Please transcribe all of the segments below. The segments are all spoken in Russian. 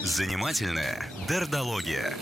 Занимательная дердология.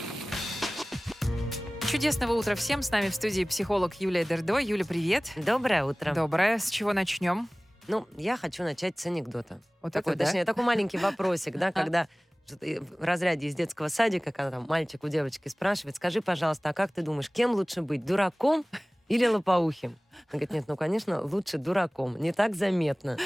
Чудесного утра всем. С нами в студии психолог Юлия Дердо. Юля, привет. Доброе утро. Доброе. С чего начнем? Ну, я хочу начать с анекдота. Вот такой, это да? точнее, такой маленький вопросик, да, когда в разряде из детского садика, когда там мальчик у девочки спрашивает, скажи, пожалуйста, а как ты думаешь, кем лучше быть, дураком или лопоухим? Он говорит, нет, ну, конечно, лучше дураком, не так заметно.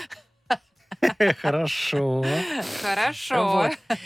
Хорошо. Хорошо. Вот.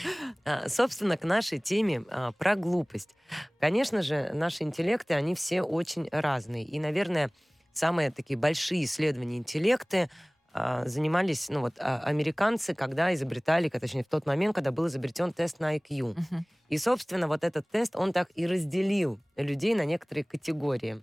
А, Собственно, к нашей теме а, про глупость. Конечно же, наши интеллекты, они все очень разные. И, наверное, самые такие большие исследования интеллекты а, занимались, ну вот, а, американцы, когда изобретали, точнее, в тот момент, когда был изобретен тест на IQ. Мгм. И, собственно, вот этот тест, он так и разделил людей на некоторые категории.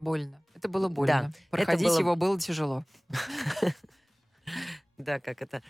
Больно. Это было больно. это Проходить было- его было тяжело. Да, как это?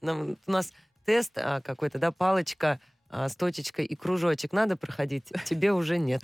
Нам- у нас тест а, какой-то, да, палочка а, с точечкой и кружочек надо проходить, тебе уже нет.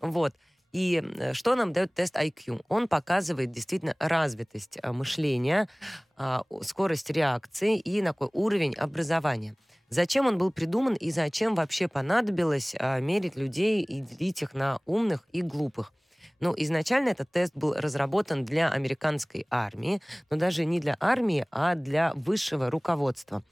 Вот. И э, что нам дает тест IQ? Он показывает действительно развитость а, мышления, а, скорость реакции и такой уровень образования. Зачем он был придуман и зачем вообще понадобилось а, мерить людей и делить их на умных и глупых? Ну, изначально этот тест был разработан для американской армии, но даже не для армии, а для высшего руководства.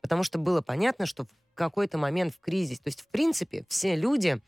Потому что было понятно, что в какой-то момент в кризис, то есть, в принципе, все люди,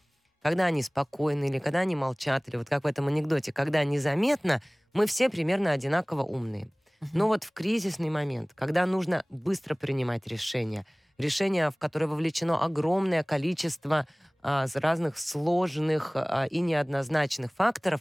когда они спокойны или когда они молчат, или вот как в этом анекдоте, когда незаметно, мы все примерно одинаково умные. Но вот в кризисный момент, когда нужно быстро принимать решения, решения, в которые вовлечено огромное количество а, разных сложных а, и неоднозначных факторов,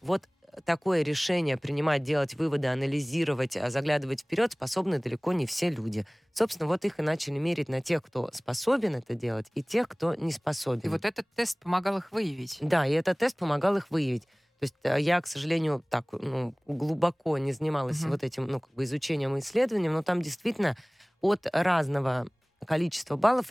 вот такое решение принимать, делать выводы, анализировать, а, заглядывать вперед способны далеко не все люди. Собственно, вот их и начали мерить на тех, кто способен это делать, и тех, кто не способен. И вот этот тест помогал их выявить. Да, и этот тест помогал их выявить. То есть э, я, к сожалению, так ну, глубоко не занималась Мгм. вот этим ну, как бы изучением и исследованием, но там действительно от разного количества баллов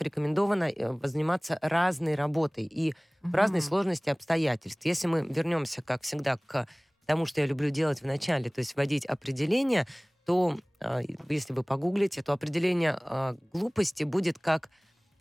рекомендовано э, заниматься разной работой и в разной сложности обстоятельств. Если мы вернемся, как всегда, к тому, что я люблю делать в начале, то есть вводить определение, то а, если вы погуглите, то определение а, глупости будет как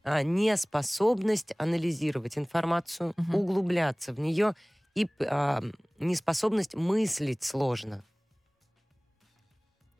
а, неспособность анализировать информацию, Мгм. углубляться в нее и а, неспособность мыслить сложно.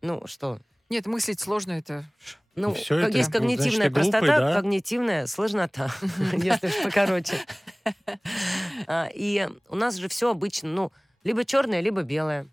Ну что? Нет, мыслить сложно это... Ну, всё как это, есть ну, значит, когнитивная ты глупый, простота, да? когнитивная сложнота, если покороче. А, И у нас же все обычно, ну, либо черное, либо белое.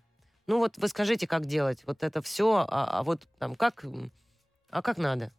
Ну вот вы скажите, как делать вот это все, а, а вот там как, а как надо?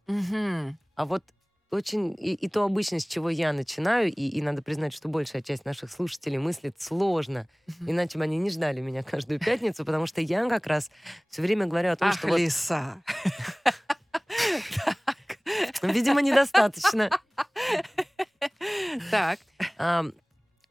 А вот очень и, и то обычно, с чего я начинаю, и, и надо признать, что большая часть наших слушателей мыслит сложно, иначе бы они не ждали меня каждую пятницу, потому что я как раз все время говорю о том, Ах, что вот, лиса. видимо, недостаточно. Так.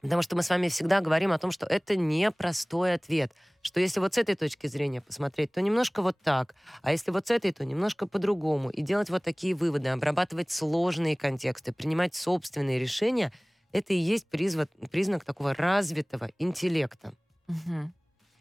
Потому что мы с вами всегда говорим о том, что это не простой ответ. Что если вот с этой точки зрения посмотреть, то немножко вот так. А если вот с этой, то немножко по-другому. И делать вот такие выводы, обрабатывать сложные контексты, принимать собственные решения, это и есть призвод- признак такого развитого интеллекта. Мгм.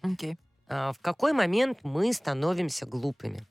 Окей. А, в какой момент мы становимся глупыми.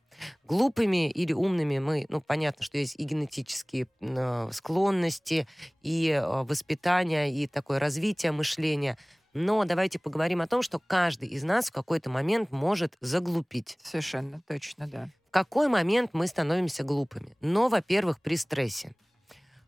Глупыми или умными мы, ну, понятно, что есть и генетические э, склонности, и э, воспитание, и такое развитие мышления. Но давайте поговорим о том, что каждый из нас в какой-то момент может заглупить. Совершенно точно, да. В какой момент мы становимся глупыми? Но, во-первых, при стрессе.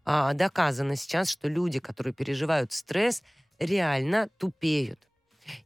А, доказано сейчас, что люди, которые переживают стресс, реально тупеют.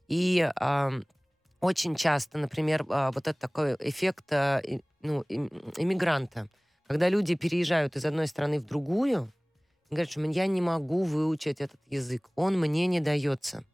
И а, очень часто, например, а, вот это такой эффект а, ну, им- иммигранта, когда люди переезжают из одной страны в другую, и говорят, что я не могу выучить этот язык, он мне не дается.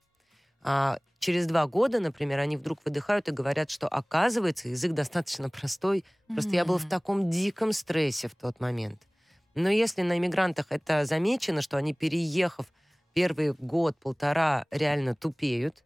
А через два года, например, они вдруг выдыхают и говорят, что оказывается язык достаточно простой, просто я был в таком диком стрессе в тот момент. Но если на иммигрантах это замечено, что они, переехав первый год-полтора, реально тупеют,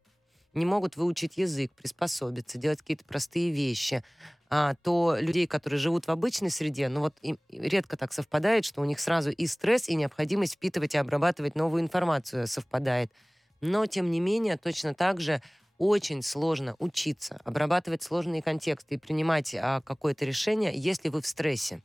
не могут выучить язык, приспособиться, делать какие-то простые вещи, а, то людей, которые живут в обычной среде, ну вот им редко так совпадает, что у них сразу и стресс, и необходимость впитывать и обрабатывать новую информацию совпадает. Но, тем не менее, точно так же очень сложно учиться, обрабатывать сложные контексты и принимать а, какое-то решение, если вы в стрессе.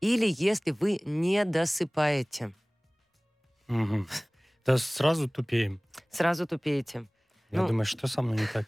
Или если вы не досыпаете. Угу. Да сразу тупеем. Сразу тупеете. Я Ну, думаю, что со мной не так?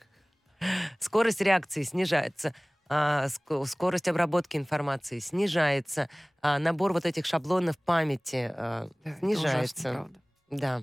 скорость реакции снижается, а, ск- скорость обработки информации снижается, а, набор вот этих шаблонов памяти а, Да, это снижается. ужасно, да.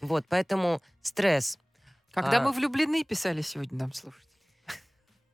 Вот, поэтому стресс. Когда А. мы влюблены, писали сегодня нам слушать.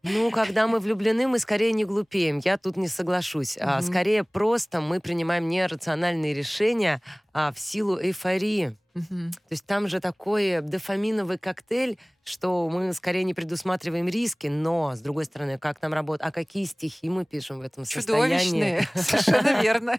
Ну, когда мы влюблены, мы скорее не глупеем. Я тут не соглашусь. А, Мгм. скорее просто мы принимаем нерациональные решения а, в силу эйфории. Мгм. То есть там же такой дофаминовый коктейль, что мы скорее не предусматриваем риски, но, с другой стороны, как нам работать, а какие стихи мы пишем в этом состоянии? Чудовищные. Совершенно верно.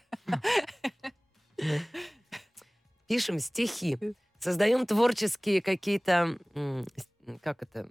Пишем стихи, создаем творческие какие-то, как это,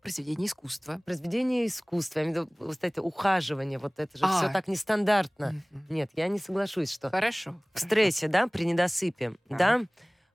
Произведение искусства. произведения искусства, я имею в виду вот это ухаживание, вот это же А. все так нестандартно. Мгм. Нет, я не соглашусь, что Хорошо. в стрессе, да, при недосыпе, Так. да,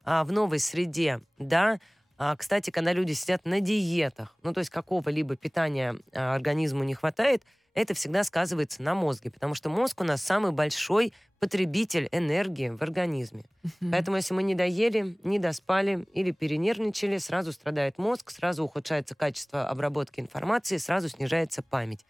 а, в новой среде, да. А, кстати, когда люди сидят на диетах, ну, то есть какого-либо питания а, организму не хватает, это всегда сказывается на мозге, потому что мозг у нас самый большой потребитель энергии в организме. Мгм. Поэтому если мы не доели, не доспали или перенервничали, сразу страдает мозг, сразу ухудшается качество обработки информации, сразу снижается память.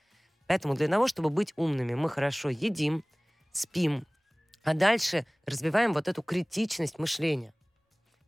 Поэтому для того, чтобы быть умными, мы хорошо едим, спим, а дальше развиваем вот эту критичность мышления.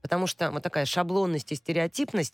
Потому что вот такая шаблонность и стереотипность,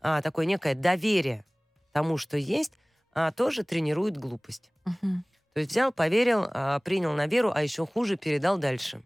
а, такое некое доверие тому, что есть, а, тоже тренирует глупость. Мгм. То есть взял, поверил, а, принял на веру, а еще хуже передал дальше.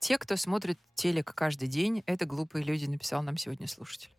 Те, кто смотрит телек каждый день, это глупые люди, написал нам сегодня слушатель.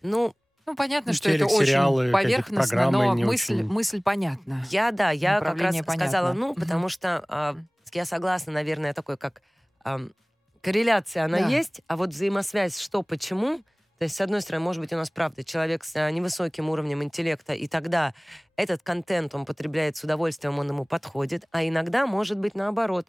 Ну, Ну, понятно, Ну, что это телек, сериалы, очень поверхностно, но мысль, очень- мысль понятна. Я, да, я как раз понятно. сказала ну, Мгм. потому что а, я согласна, наверное, такой, как ам, корреляция, она Да. есть, а вот взаимосвязь, что, почему, то есть, с одной стороны, может быть, у нас, правда, человек с а, невысоким уровнем интеллекта, и тогда этот контент он потребляет с удовольствием, он ему подходит, а иногда, может быть, наоборот,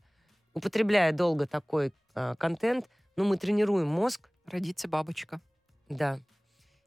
употребляя долго такой а, контент, ну, мы тренируем мозг, Родится бабочка. да.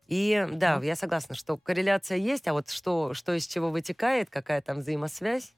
И да, я согласна, что корреляция есть, а вот что, что из чего вытекает, какая там взаимосвязь.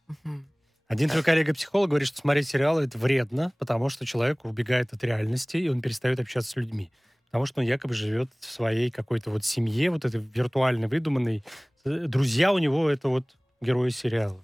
Один твой коллега-психолог говорит, что смотреть сериалы это вредно, потому что человек убегает от реальности, и он перестает общаться с людьми. Потому что он якобы живет в своей какой-то вот семье, вот этой виртуальной, выдуманной. Э, Друзья у него это вот герои сериала.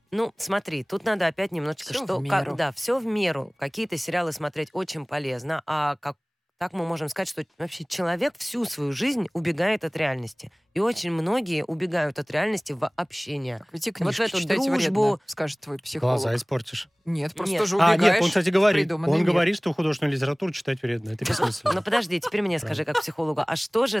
Ну, смотри, тут надо опять немножечко, Всё что, в как- меру. да, все в меру. Какие-то сериалы смотреть очень полезно, а как так мы можем сказать, что вообще человек всю свою жизнь убегает от реальности. И очень многие убегают от реальности в общение. Так, ведь и Вот в эту дружбу- вредно, скажет твой психолог. Глаза испортишь. Нет, просто Нет. тоже А, убегаешь. нет, он, кстати, говорит. Он мир. говорит, что художественную литературу читать вредно. Это бессмысленно. Но подожди, теперь мне скажи, как психологу, а что же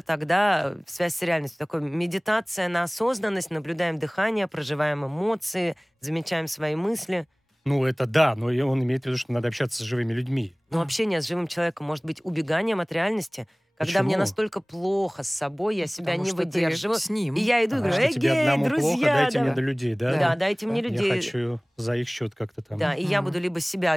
тогда связь с реальностью? Такое медитация на осознанность, наблюдаем дыхание, проживаем эмоции, замечаем свои мысли. Ну, это да, но он имеет в виду, что надо общаться с живыми людьми. Но А. общение с живым человеком может быть убеганием от реальности. Когда мне Почему? настолько плохо с собой, я себя Потому не что ты выдерживаю. С ним. И я иду и говорю, тебе эгей, одному плохо, друзья, дайте мне давай». до людей, да? Да, дайте мне Я людей. хочу за их счет как-то там. Да, и я Мгм. буду либо себя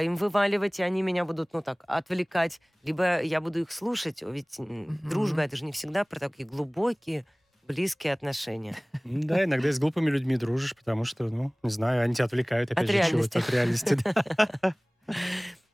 им вываливать, и они меня будут, ну так, отвлекать, либо я буду их слушать. Ведь Мгм. дружба это же не всегда про такие глубокие, близкие отношения. Да, иногда и с глупыми людьми дружишь, потому что, ну, не знаю, они тебя отвлекают опять От же реальности. чего-то от реальности.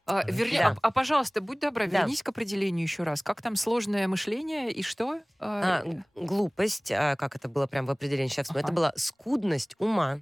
А, верни- Да. а, а, пожалуйста, будь добра, Да. вернись к определению еще раз. Как там сложное мышление и что? А, г- глупость, а, как это было прям в определении сейчас, это Ага. была скудность ума,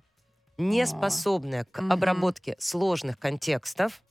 не способная к обработке сложных контекстов,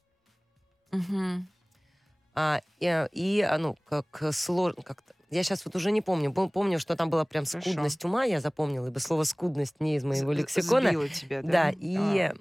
а, и, и, а, ну, как сложно, как я сейчас вот уже не помню, Пом- помню, что там была прям Хорошо. скудность ума, я запомнила, ибо слово скудность не из моего З- лексикона. сбило тебя, да? Да, и А.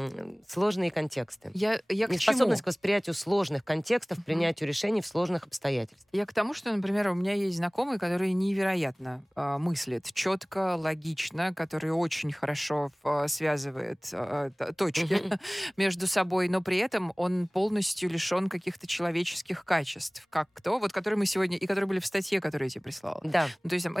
сложные контексты. Я, я к чему? Неспособность к восприятию сложных контекстов, принятию решений в сложных обстоятельствах. Я к тому, что, например, у меня есть знакомые, которые невероятно а, мыслят четко, логично, которые очень хорошо а, связывает т- точки между собой, но при этом он полностью лишен каких-то человеческих качеств, как кто, вот которые мы сегодня и которые были в статье, которую я тебе прислала. Да. Ну, то есть там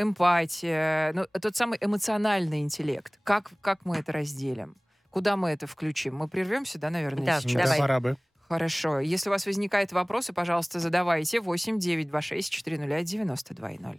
эмпатия, ну, тот самый эмоциональный интеллект. Как, как мы это разделим? Куда мы это включим? Мы прервемся, да, наверное, Да, сейчас? Да, Давай. пора бы. Хорошо. Если у вас возникают вопросы, пожалуйста, задавайте. 8 926 401 92 0.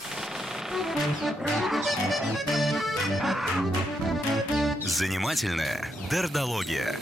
Занимательная дердология.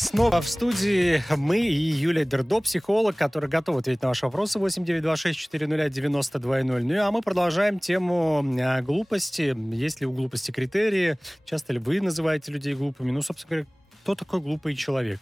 Снова в студии мы и Юлия Дердо, психолог, который готов ответить на ваши вопросы 8926-400-9200. Ну а мы продолжаем тему а, глупости. Есть ли у глупости критерии? Часто ли вы называете людей глупыми? Ну, собственно говоря, кто такой глупый человек?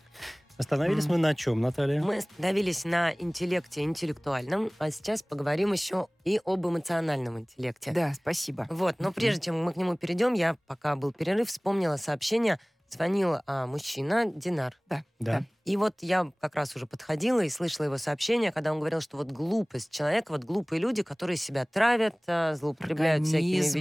Остановились мы на чем, Наталья? Мы остановились на интеллекте интеллектуальном, а сейчас поговорим еще и об эмоциональном интеллекте. Да, спасибо. Вот, но прежде чем мы к нему перейдем, я, пока был перерыв, вспомнила сообщение. Звонил а, мужчина, Динар. Да. И вот я как раз уже подходила и слышала его сообщение, когда он говорил, что вот глупость человека, вот глупые люди, которые себя травят, а, злоупотребляют всякими Организм, да.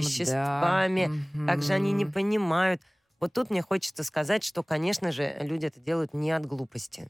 веществами, как же они не понимают. Вот тут мне хочется сказать, что, конечно же, люди это делают не от глупости.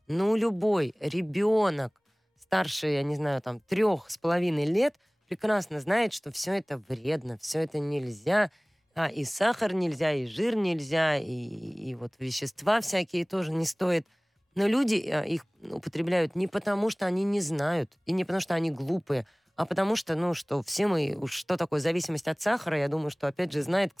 Ну, любой ребенок старше, я не знаю, там, трех с половиной лет, прекрасно знает, что все это вредно, все это нельзя. А, и сахар нельзя, и жир нельзя, и, и вот вещества всякие тоже не стоит. Но люди э, их употребляют не потому, что они не знают, и не потому, что они глупые, а потому что, ну, что все мы, уж что такое зависимость от сахара, я думаю, что, опять же, знает, к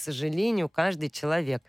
сожалению, каждый человек.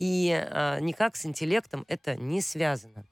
И а, никак с интеллектом это не связано.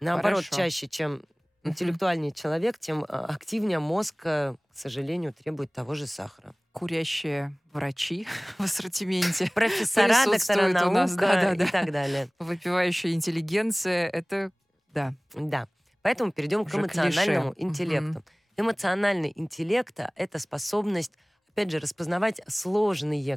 Наоборот, Хорошо. чаще, чем интеллектуальнее человек, тем а, активнее мозг, э, к сожалению, требует того же сахара. Курящие врачи в ассортименте, Профессора, доктора наук нас, да-да-да. и так далее. выпивающая интеллигенция. Это, да. Да. Поэтому перейдем к Уже эмоциональному клише. интеллекту. Эмоциональный интеллект — это способность, опять же, распознавать сложные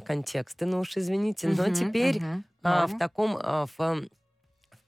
контексты. Ну уж извините, но Мгм, теперь мгм. а, в таком а, в, в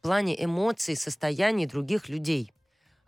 плане эмоций, состояний других людей.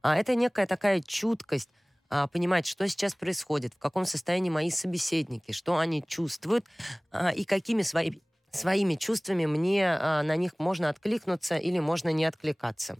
А это некая такая чуткость, понимать, что сейчас происходит, в каком состоянии мои собеседники, что они чувствуют а, и какими свои- своими чувствами мне а, на них можно откликнуться или можно не откликаться.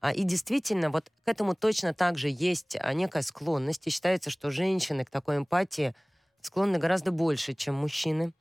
А, И действительно, вот к этому точно так же есть а, некая склонность, и считается, что женщины к такой эмпатии склонны гораздо больше, чем мужчины.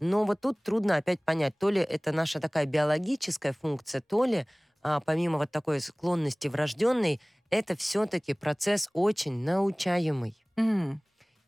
Но вот тут трудно опять понять, то ли это наша такая биологическая функция, то ли, а, помимо вот такой склонности врожденной, это все-таки процесс очень научаемый. М,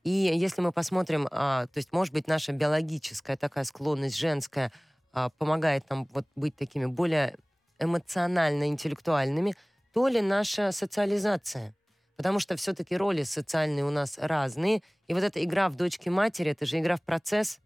И если мы посмотрим, а, то есть, может быть, наша биологическая такая склонность женская а, помогает нам вот быть такими более эмоционально интеллектуальными, то ли наша социализация. Потому что все-таки роли социальные у нас разные. И вот эта игра в дочки матери, это же игра в процесс.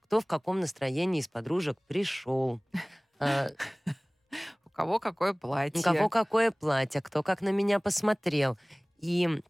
Кто в каком настроении из подружек пришел. А, кого какое платье. у кого какое платье, кто как на меня посмотрел. И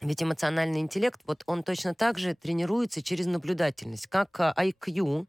ведь эмоциональный интеллект, вот он точно так же тренируется через наблюдательность, как а, IQ.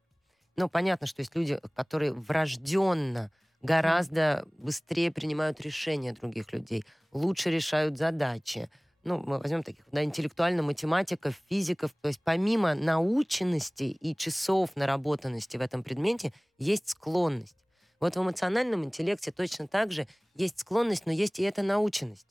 Ну, понятно, что есть люди, которые врожденно гораздо быстрее принимают решения других людей, лучше решают задачи. Ну, мы возьмем таких, да, интеллектуально-математиков, физиков. То есть помимо наученности и часов наработанности в этом предмете, есть склонность. Вот в эмоциональном интеллекте точно так же есть склонность, но есть и эта наученность.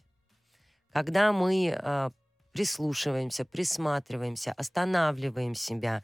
Когда мы а, прислушиваемся, присматриваемся, останавливаем себя,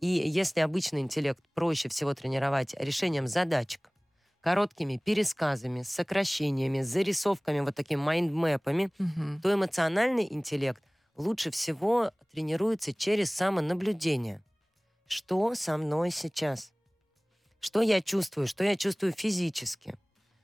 и если обычный интеллект проще всего тренировать решением задачек, короткими пересказами, сокращениями, зарисовками, вот такими майндмэпами, Мгм. то эмоциональный интеллект лучше всего тренируется через самонаблюдение. Что со мной сейчас? Что я чувствую? Что я чувствую физически?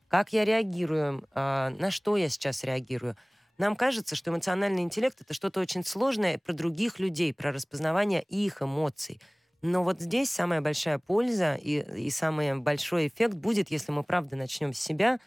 Как я реагирую? а, на что я сейчас реагирую? Нам кажется, что эмоциональный интеллект — это что-то очень сложное про других людей, про распознавание их эмоций. Но вот здесь самая большая польза и, и самый большой эффект будет, если мы правда начнем с себя,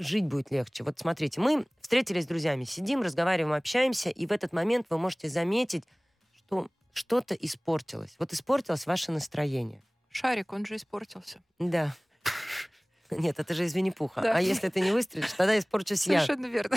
жить будет легче. Вот смотрите, мы встретились с друзьями, сидим, разговариваем, общаемся, и в этот момент вы можете заметить, что что-то испортилось. Вот испортилось ваше настроение. Шарик, он же испортился. Да. Нет, это же из Винни-Пуха. Да. А если ты не выстрелишь, тогда испорчусь я. Совершенно верно.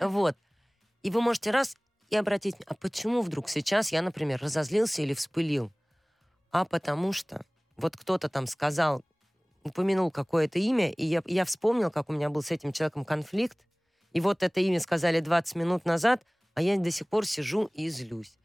Вот. И вы можете раз и обратить, а почему вдруг сейчас я, например, разозлился или вспылил? А потому что вот кто-то там сказал, упомянул какое-то имя, и я, я вспомнил, как у меня был с этим человеком конфликт, и вот это имя сказали 20 минут назад, а я до сих пор сижу и злюсь.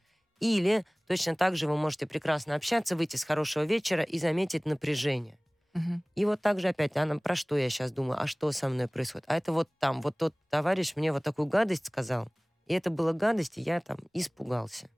Или точно так же вы можете прекрасно общаться, выйти с хорошего вечера и заметить напряжение. Мгм. И вот так же опять, а нам про что я сейчас думаю, а что со мной происходит? А это вот там, вот тот товарищ мне вот такую гадость сказал, и это была гадость, и я там испугался.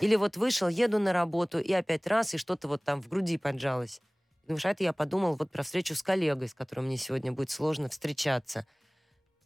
Или вот вышел, еду на работу, и опять раз, и что-то вот там в груди поджалось. Думаешь, а это я подумал вот про встречу с коллегой, с которым мне сегодня будет сложно встречаться.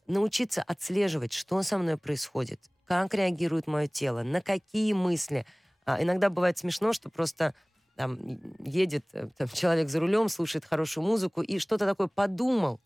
Научиться отслеживать, что со мной происходит, как реагирует мое тело, на какие мысли. А иногда бывает смешно, что просто там едет э, там, человек за рулем, слушает хорошую музыку и что-то такое подумал.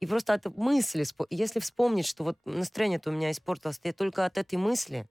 И просто от мысли, если вспомнить, что вот настроение-то у меня испортилось, я только от этой мысли,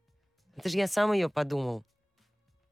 это же я сам ее подумал.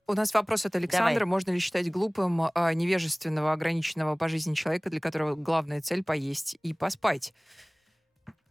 У нас вопрос от Александра. Давай. Можно ли считать глупым а, невежественного, ограниченного по жизни человека, для которого главная цель поесть и поспать?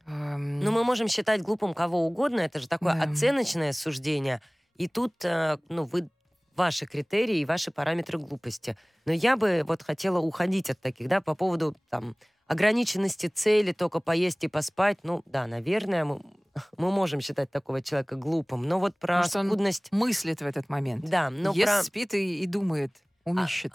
Ну, мы можем считать глупым кого угодно, это же такое Да. оценочное суждение. И тут, э, ну, вы ваши критерии и ваши параметры глупости. Но я бы вот хотела уходить от таких, да, по поводу там ограниченности цели, только поесть и поспать. Ну, да, наверное, мы, мы можем считать такого человека глупым. Но вот про Потому что он скудность... мыслит в этот момент. Да, но Ест, про спит и, и думает. а- Умищет.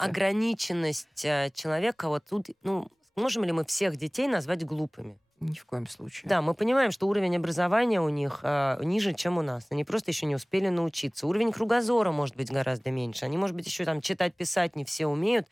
ограниченность э, человека, вот тут, ну, можем ли мы всех детей назвать глупыми? Ни в коем случае. Да, мы понимаем, что уровень образования у них э, ниже, чем у нас. Они просто еще не успели научиться. Уровень кругозора может быть гораздо меньше. Они, может быть, еще там читать, писать не все умеют,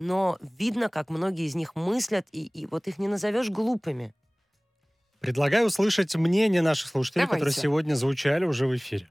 но видно, как многие из них мыслят, и, и вот их не назовешь глупыми. Предлагаю услышать мнение наших слушателей, Давайте. которые сегодня звучали уже в эфире.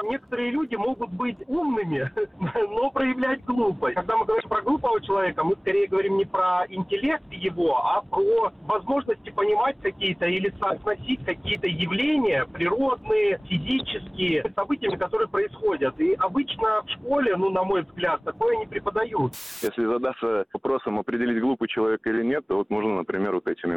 Некоторые люди могут быть умными, но проявлять глупость. Когда мы говорим про глупого человека, мы скорее говорим не про интеллект его, а про возможности понимать какие-то или соотносить какие-то явления природные, физические, с событиями, которые происходят. И обычно в школе, ну, на мой взгляд, такое не преподают. Если задаться вопросом, определить, глупый человек или нет, то вот можно, например, вот этими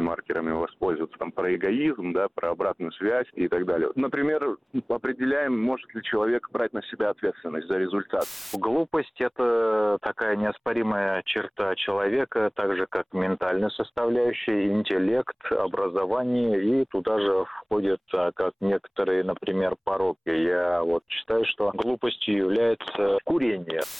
маркерами воспользоваться. Там про эгоизм, да, про обратную связь и так далее. Например, определяем, может ли человек брать на себя ответственность за результат. Глупость – это такая неоспоримая черта человека, так же как ментальная составляющая, интеллект, образование, и туда же входит, а, как некоторые, например, пороки. Я вот считаю, что глупостью является курение.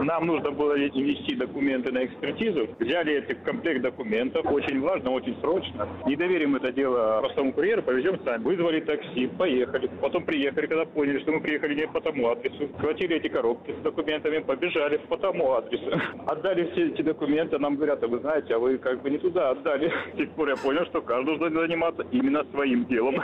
Нам нужно было внести документы на экспертизу. Взяли эти комплект документов. Очень важно, очень срочно. Не доверим это дело простому курьеру, повезем сами. Вызвали такси, поехали. Потом приехали, когда поняли, что мы приехали не по тому адресу. Схватили эти коробки с документами, побежали по тому адресу. Отдали все эти документы. Нам говорят, а вы знаете, а вы как бы не туда отдали. С тех пор я понял, что каждый должен заниматься именно своим делом.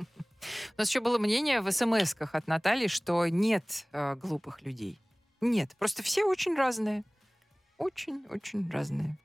У нас еще было мнение в смс-ках от Натальи, что нет э, глупых людей. Нет, просто все очень разные. Очень-очень разные.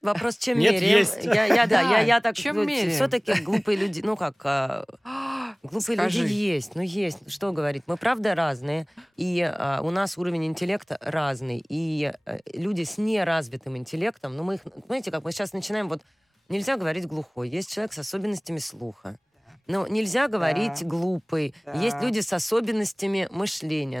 Вопрос, чем Нет, меряем? есть. Я, я, да, я, Да, я так чем меряем? все-таки глупые люди, ну как, а, Глупые Скажи. люди есть, ну есть. Что говорить? Мы правда разные, и а, у нас уровень интеллекта разный, и а, люди с неразвитым интеллектом, ну мы их, знаете, как мы сейчас начинаем, вот нельзя говорить глухой, есть человек с особенностями слуха. Но нельзя говорить глупый. Да. Есть люди с особенностями мышления,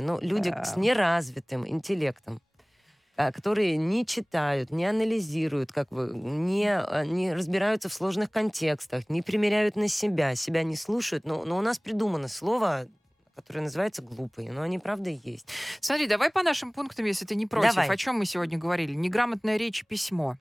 но люди Да. с неразвитым интеллектом которые не читают, не анализируют, как вы, не, а, не разбираются в сложных контекстах, не примеряют на себя, себя не слушают. Но, но у нас придумано слово, которое называется глупый, но они правда и есть. Смотри, давай по нашим пунктам, если ты не против. Давай. О чем мы сегодня говорили? Неграмотная речь и письмо.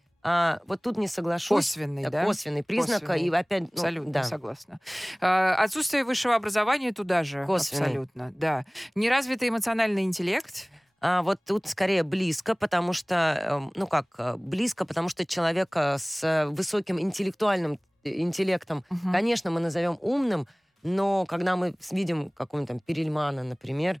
А, вот тут не соглашусь. Косвенный, да? Косвенный признак, Косвенный. и опять, ну, Абсолютно да. согласна. А, отсутствие высшего образования туда же. Косвенный. Абсолютно, да. Неразвитый эмоциональный интеллект. А вот тут скорее близко, потому что, эм, ну как, э, близко, потому что человека с э, высоким интеллектуальным э, интеллектом, Мгм. конечно, мы назовем умным, но когда мы с- видим какого-нибудь там Перельмана, например,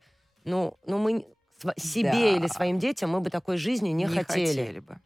ну, ну мы себе Да. или своим детям мы бы такой жизни не, хотели. бы.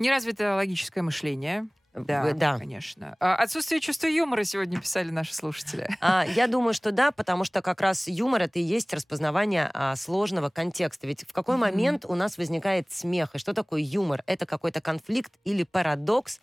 Неразвитое логическое мышление. Да, да. конечно. А, отсутствие чувства юмора сегодня писали наши слушатели. А, я думаю, что да, потому что как раз юмор это и есть распознавание а, сложного контекста. Ведь в какой момент у нас возникает смех? И что такое юмор? Это какой-то конфликт или парадокс,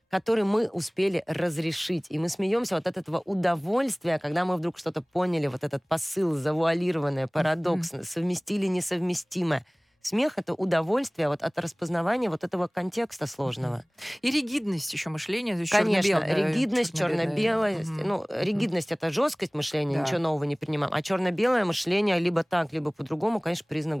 который мы успели разрешить. И мы смеемся вот от этого удовольствия, когда мы вдруг что-то поняли, вот этот посыл, завуалированное, парадокс, совместили несовместимое. Смех — это удовольствие вот от распознавания вот этого контекста сложного. И ригидность еще мышления. Конечно, ригидность, черно-белое. Мгм. Ну, ригидность это жесткость мышления, Да. ничего нового не принимаем. А черно-белое мышление либо так, либо по-другому, конечно, признак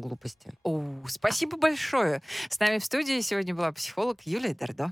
глупости. О, спасибо большое. С нами в студии сегодня была психолог Юлия Дардо.